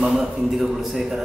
මම ඉන්දික කුලසේකර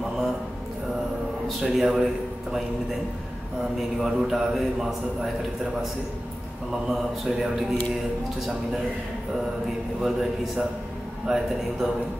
මම ඔස්ට්‍රේලියාවේ තමයි ඉන්නේ දැන්. මේ නිවාඩුවට ආවේ මාස 6කට විතර පස්සේ. මම ඔස්ට්‍රේලියාවට ගියේ මිස්ටර් ශමිලගේ වර්ල්ඩ් වයිඩ් වීසා ආයතනයේ උදව්වෙන්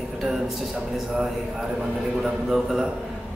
ඒකට මිස්ටර් ශමිල සහ ඒ කාර්ය මණ්ඩලය ගොඩක් උදව් කළා.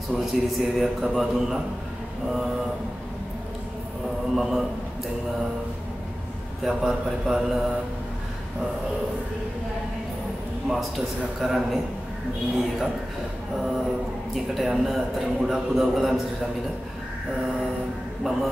සුවචිරි සේවයක් ලබා දුන්නා. මම දැන් ව්‍යාපාර පරිපාලන මාස්ටර්ස් එකක් කරන්නේ MBA එකක්. ඒකට යන්න අතරම ගොඩක් උදව් කළා මිස්ටර් ශමිල. මම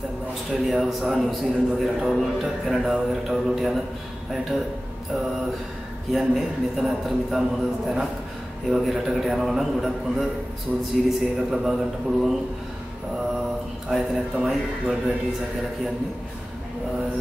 දැන් ඕස්ට්‍රේලියාව සහ නිව්සීලන්ත වගේ රටවල් වලට කැනඩාව වගේ රටවල් වලට යන අයට කියන්නේ මෙතන අතර මිතාම හොඳ තැනක්. ඒ වගේ රටකට යනවා නම් ගොඩක් හොඳ සුවචිරි සේවයක් ලබා ගන්න පුළුවන් ආයතනයක් තමයි වර්ල්ඩ් වයිඩ් වීසා කියලා කියන්නේ.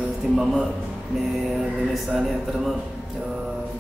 ඉතින් මම මේ වෙන ස්ථානයේ අතරම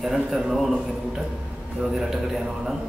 ගැරන්ට් කරනවා ඕන කෙනෙකුට ඒ වගේ රටකට යනවා නම්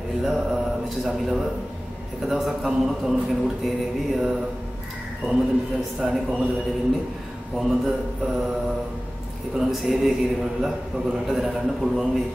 ඇවිල්ලා මිස්ටර් සමිලව එක දවසක් හම්බ වුණොත් ඕන කෙනෙකුට තේරෙවි කොහොමද මෙතන ස්ථානයේ කොහොමද වැඩ වෙන්නේ කොහොමද ඒගොල්ලන්ගේ සේවය කිරීම වල ඔයගොල්ලන්ට දැනගන්න පුළුවන් වෙයි.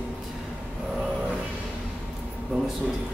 බොහොම ස්තුතියි.